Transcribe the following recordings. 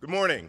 Good morning.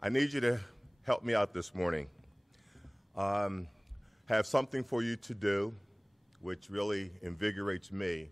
I need you to help me out this morning. Um, have something for you to do, which really invigorates me.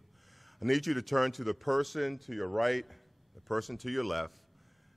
I need you to turn to the person to your right, the person to your left,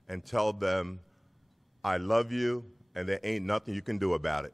and tell them, I love you, and there ain't nothing you can do about it.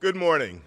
Good morning.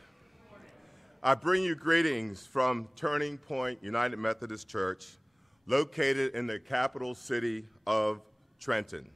I bring you greetings from Turning Point United Methodist Church, located in the capital city of Trenton,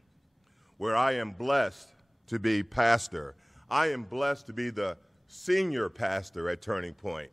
where I am blessed to be pastor. I am blessed to be the senior pastor at Turning Point.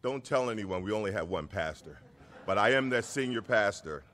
Don't tell anyone we only have one pastor, but I am that senior pastor.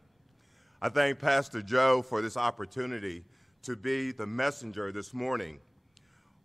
I thank Pastor Joe for this opportunity to be the messenger this morning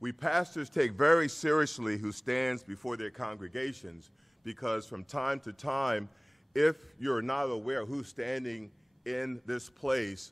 we pastors take very seriously who stands before their congregations because from time to time, if you're not aware who's standing in this place,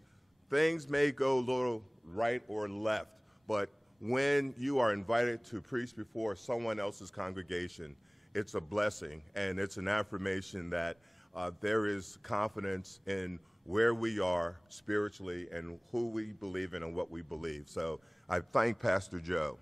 things may go a little right or left. But when you are invited to preach before someone else's congregation, it's a blessing and it's an affirmation that uh, there is confidence in where we are spiritually and who we believe in and what we believe. So I thank Pastor Joe.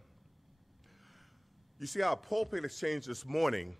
You see, our pulpit exchange this morning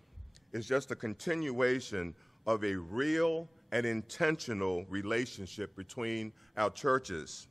is just a continuation of a real and intentional relationship between our churches.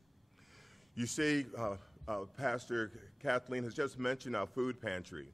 You see, uh, uh, Pastor Kathleen has just mentioned our food pantry.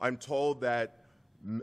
I'm told that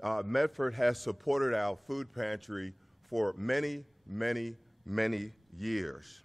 uh, Medford has supported our food pantry for many, many, many years.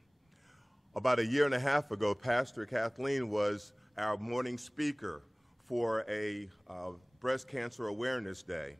About a year and a half ago, Pastor Kathleen was our morning speaker for a uh, Breast Cancer Awareness Day.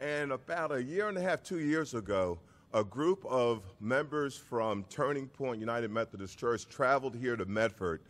And about a year and a half, two years ago, a group of members from Turning Point United Methodist Church traveled here to Medford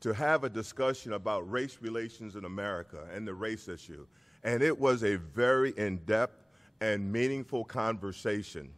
to have a discussion about race relations in America and the race issue. And it was a very in depth and meaningful conversation.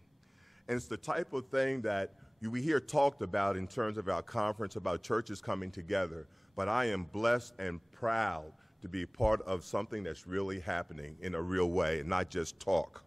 And it's the type of thing that we hear talked about in terms of our conference about churches coming together. But I am blessed and proud to be part of something that's really happening in a real way and not just talk.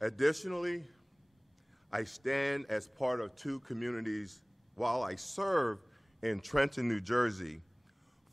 Additionally, I stand as part of two communities while I serve in Trenton, New Jersey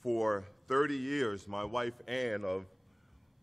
for 30 years. My wife, Ann, of,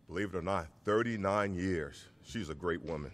believe it or not, 39 years. She's a great woman.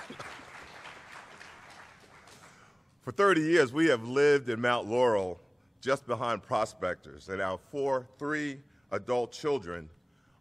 for 30 years, we have lived in Mount Laurel just behind prospectors, and our four, three adult children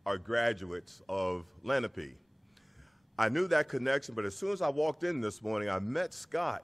are graduates of Lenape. I knew that connection, but as soon as I walked in this morning, I met Scott,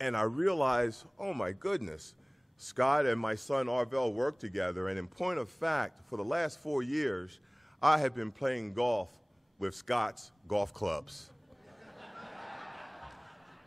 and I realized, oh my goodness, Scott and my son Arvell work together, and in point of fact, for the last four years, I have been playing golf with Scott's golf clubs.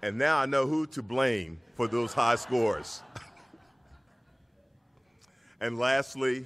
And now I know who to blame for those high scores. And lastly,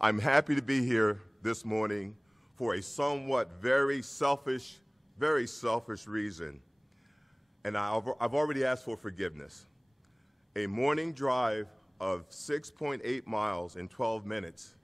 I'm happy to be here this morning for a somewhat very selfish, very selfish reason. And I've, I've already asked for forgiveness. A morning drive of 6.8 miles in 12 minutes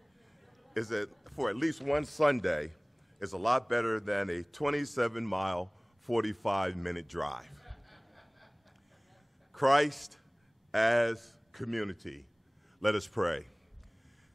is a, for at least one Sunday is a lot better than a 27 mile, 45 minute drive. Christ as community. Let us pray.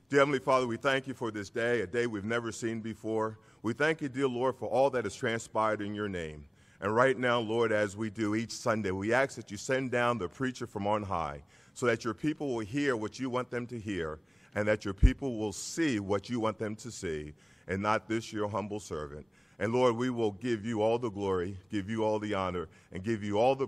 Dear Heavenly Father, we thank you for this day, a day we've never seen before. We thank you, dear Lord, for all that has transpired in your name. And right now, Lord, as we do each Sunday, we ask that you send down the preacher from on high so that your people will hear what you want them to hear and that your people will see what you want them to see and not this your humble servant. And Lord, we will give you all the glory, give you all the honor, and give you all the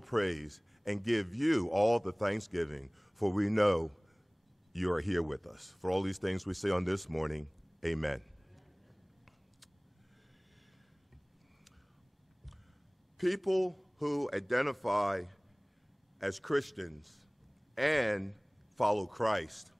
praise, and give you all the thanksgiving, for we know you are here with us. For all these things we say on this morning, amen. People who identify as Christians and follow Christ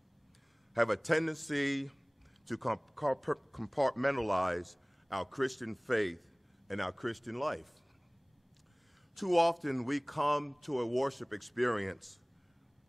have a tendency to compartmentalize our Christian faith and our Christian life. Too often we come to a worship experience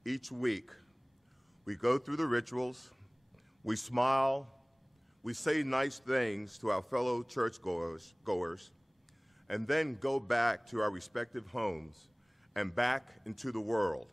each week. We go through the rituals, we smile, we say nice things to our fellow churchgoers, goers, and then go back to our respective homes and back into the world,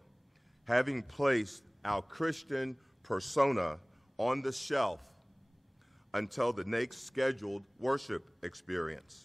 having placed our Christian persona on the shelf until the next scheduled worship experience.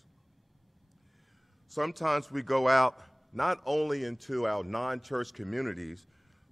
Sometimes we go out not only into our non church communities,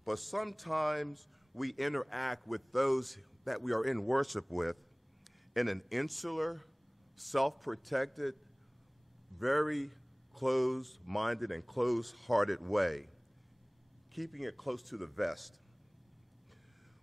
but sometimes we interact with those that we are in worship with in an insular, self protected, very closed minded, and close hearted way, keeping it close to the vest.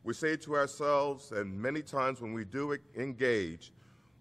We say to ourselves, and many times when we do engage,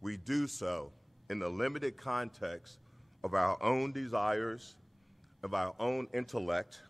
we do so in the limited context of our own desires, of our own intellect,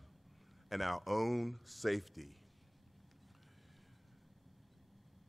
and our own safety.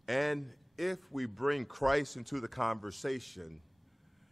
And if we bring Christ into the conversation,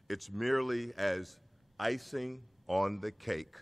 it's merely as icing on the cake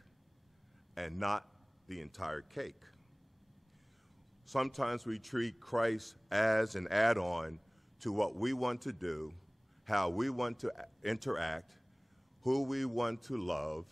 and not the entire cake. Sometimes we treat Christ as an add on to what we want to do, how we want to interact, who we want to love,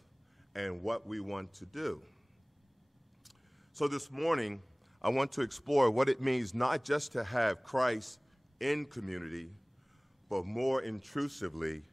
and what we want to do. So this morning, I want to explore what it means not just to have Christ in community, but more intrusively,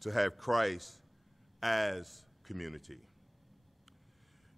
to have Christ as community.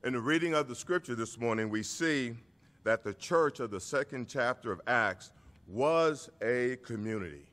In the reading of the scripture this morning, we see that the church of the second chapter of Acts was a community,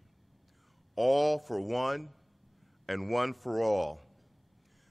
all for one and one for all.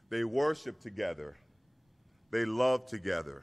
They worshiped together, they loved together,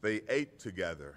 they ate together,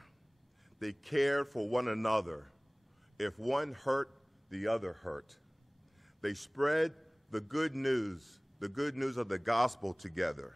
they cared for one another. If one hurt, the other hurt. They spread the good news, the good news of the gospel together,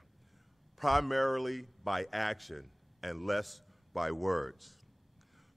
primarily by action and less by words.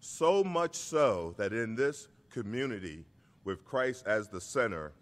So much so that in this community, with Christ as the center,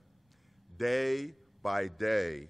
day by day,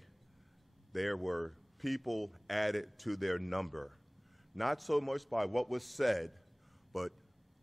there were people added to their number. Not so much by what was said, but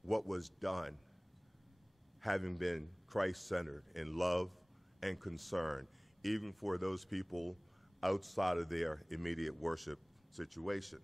what was done, having been Christ centered in love and concern, even for those people outside of their immediate worship situation.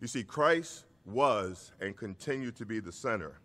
You see, Christ was and continued to be the center,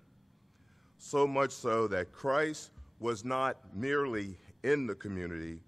so much so that Christ was not merely in the community,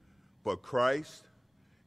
but Christ,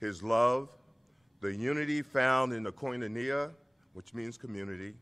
his love, the unity found in the koinonia, which means community,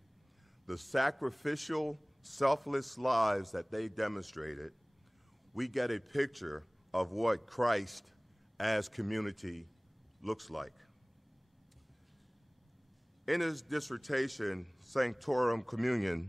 the sacrificial, selfless lives that they demonstrated, we get a picture of what Christ as community looks like. In his dissertation, Sanctorum Communio,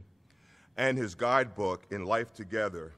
and his guidebook, In Life Together,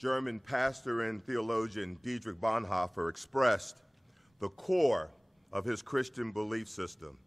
German pastor and theologian Dietrich Bonhoeffer expressed the core of his Christian belief system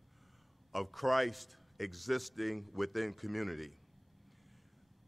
of Christ existing within community.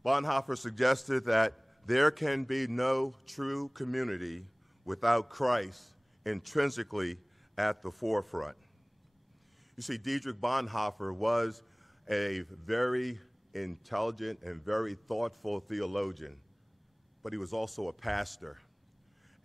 Bonhoeffer suggested that there can be no true community without Christ intrinsically at the forefront. You see, Dietrich Bonhoeffer was a very intelligent and very thoughtful theologian, but he was also a pastor.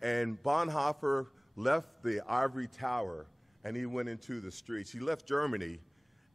And Bonhoeffer left the ivory tower and he went into the streets. He left Germany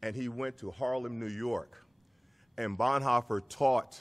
and he went to Harlem, New York. And Bonhoeffer taught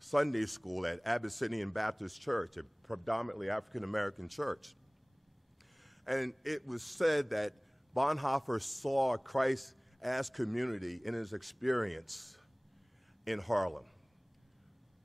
Sunday school at Abyssinian Baptist Church, a predominantly African American church. And it was said that Bonhoeffer saw Christ as community in his experience in Harlem.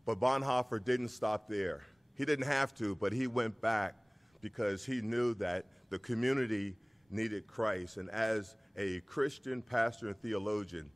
But Bonhoeffer didn't stop there. He didn't have to, but he went back because he knew that the community needed Christ. And as a Christian pastor and theologian,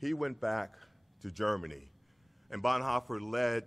he went back to Germany. And Bonhoeffer led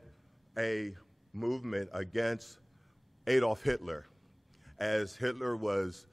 a movement against Adolf Hitler as Hitler was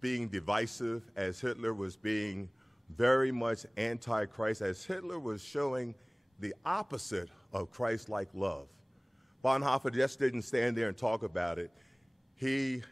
being divisive, as Hitler was being very much anti Christ, as Hitler was showing the opposite of Christ like love. Bonhoeffer just didn't stand there and talk about it. He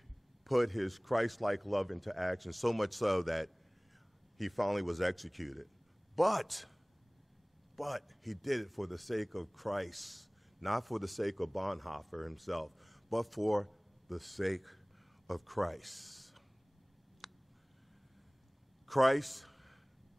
put his Christ like love into action, so much so that he finally was executed. But, but he did it for the sake of Christ, not for the sake of Bonhoeffer himself, but for the sake of Christ. Christ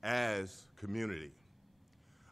as community.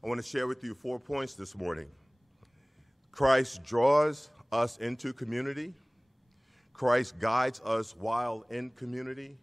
I want to share with you four points this morning. Christ draws us into community. Christ guides us while in community.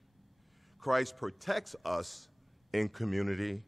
Christ protects us in community.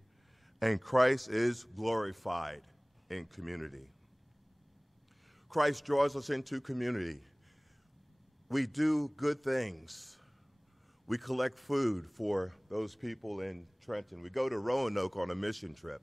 And Christ is glorified in community. Christ draws us into community. We do good things. We collect food for those people in Trenton. We go to Roanoke on a mission trip.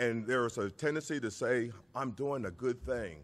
And there's a tendency to say, I'm doing a good thing.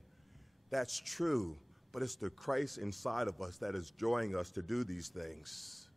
That's true, but it's the Christ inside of us that is drawing us to do these things.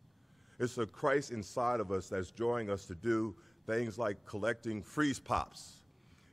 It's the Christ inside of us that's drawing us to do things like collecting freeze pops.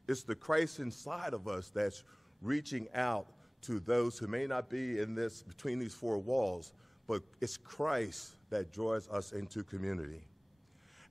It's the Christ inside of us that's reaching out to those who may not be in this between these four walls, but it's Christ that draws us into community.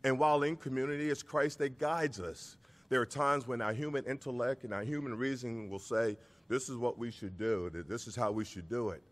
And while in community, it's Christ that guides us. There are times when our human intellect and our human reasoning will say, this is what we should do, this is how we should do it.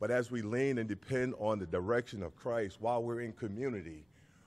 But as we lean and depend on the direction of Christ while we're in community,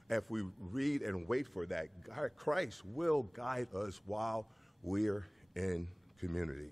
if we read and wait for that, Christ will guide us while we're in community.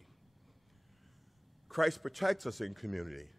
Christ protects us in community,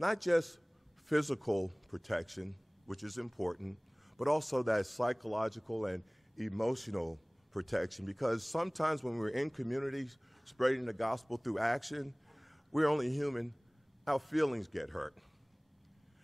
not just physical protection, which is important, but also that psychological and emotional protection. Because sometimes when we're in communities, spreading the gospel through action, we're only human. Our feelings get hurt.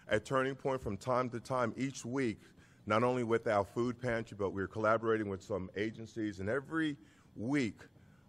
At Turning Point, from time to time, each week, not only with our food pantry, but we're collaborating with some agencies, and every week,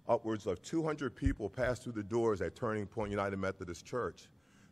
upwards of 200 people pass through the doors at Turning Point United Methodist Church.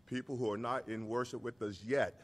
People who are not in worship with us yet,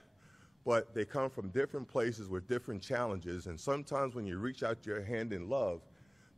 but they come from different places with different challenges, and sometimes when you reach out your hand in love,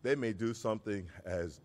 they may do something as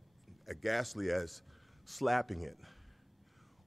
ghastly as slapping it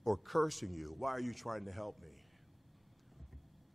or cursing you. Why are you trying to help me?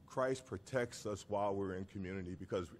Christ protects us while we're in community because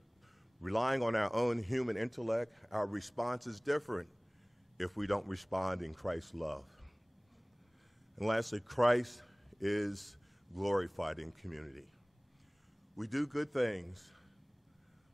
relying on our own human intellect, our response is different if we don't respond in Christ's love. And lastly, Christ is glorified in community. We do good things.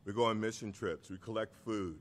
We go on mission trips. We collect food.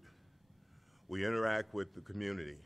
We interact with the community.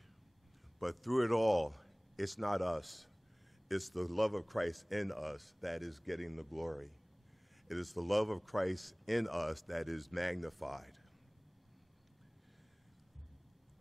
But through it all, it's not us. It's the love of Christ in us that is getting the glory. It is the love of Christ in us that is magnified.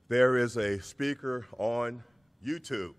There is a speaker on YouTube,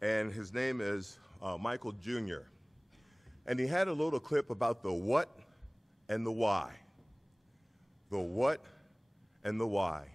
and his name is uh, Michael Jr. And he had a little clip about the what and the why. The what and the why.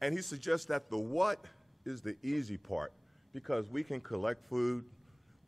And he suggests that the what is the easy part because we can collect food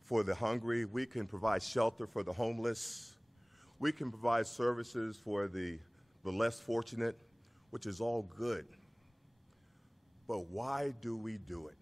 for the hungry, we can provide shelter for the homeless, we can provide services for the, the less fortunate, which is all good. But why do we do it?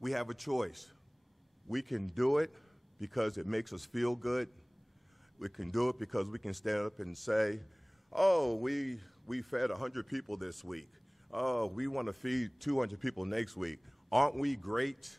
We have a choice. We can do it because it makes us feel good. We can do it because we can stand up and say, oh, we, we fed 100 people this week oh, we want to feed 200 people next week. Aren't we great?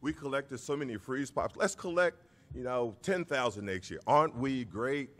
We collected so many freeze pops. Let's collect, you know, 10,000 next year. Aren't we great?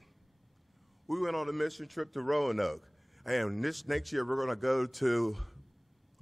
We went on a mission trip to Roanoke. And this next year, we're going to go to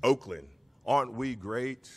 Oakland. Aren't we great?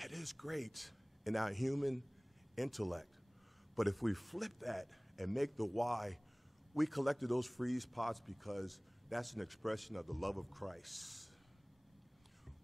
That is great in our human intellect. But if we flip that and make the why, we collected those freeze pops because that's an expression of the love of Christ.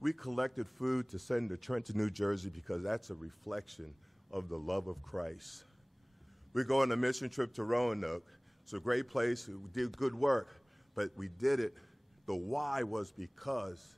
We collected food to send to Trenton, New Jersey because that's a reflection of the love of Christ. We go on a mission trip to Roanoke. It's a great place. We did good work, but we did it. The why was because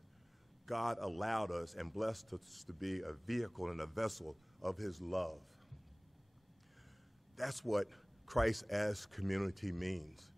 God allowed us and blessed us to be a vehicle and a vessel of His love. That's what Christ as community means.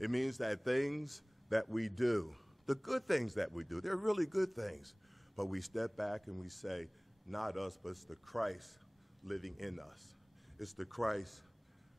It means that things that we do, the good things that we do, they're really good things. but we step back and we say, not us, but it's the Christ living in us. It's the Christ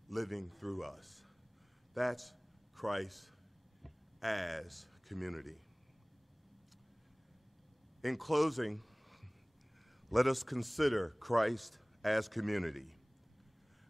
living through us. That's Christ as community. In closing, let us consider Christ as community.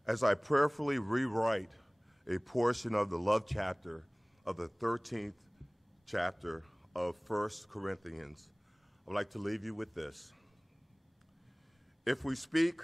As I prayerfully rewrite a portion of the love chapter of the 13th chapter of 1 Corinthians, I would like to leave you with this. If we speak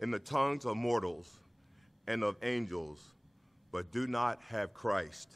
in the tongues of mortals and of angels, but do not have Christ,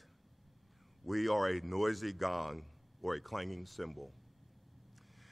we are a noisy gong or a clanging cymbal.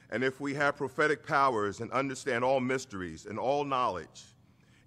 And if we have prophetic powers and understand all mysteries and all knowledge,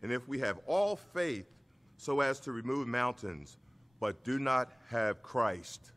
and if we have all faith so as to remove mountains, but do not have Christ,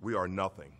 we are nothing.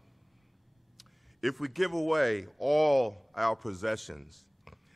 If we give away all our possessions,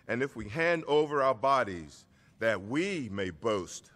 and if we hand over our bodies that we may boast,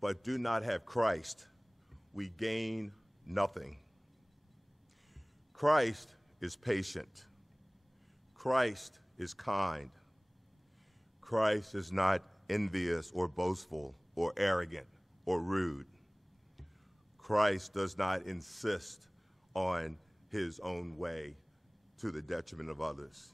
but do not have Christ, we gain nothing. Christ is patient. Christ is kind. Christ is not envious or boastful or arrogant or rude. Christ does not insist on his own way to the detriment of others.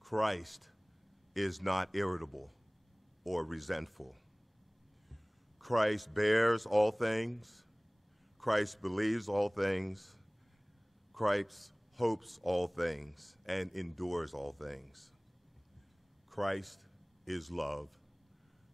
Christ is not irritable or resentful. Christ bears all things. Christ believes all things. Christ hopes all things and endures all things. Christ is love.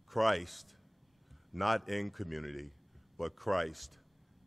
Christ, not in community, but Christ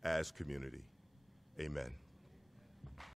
as community. Amen.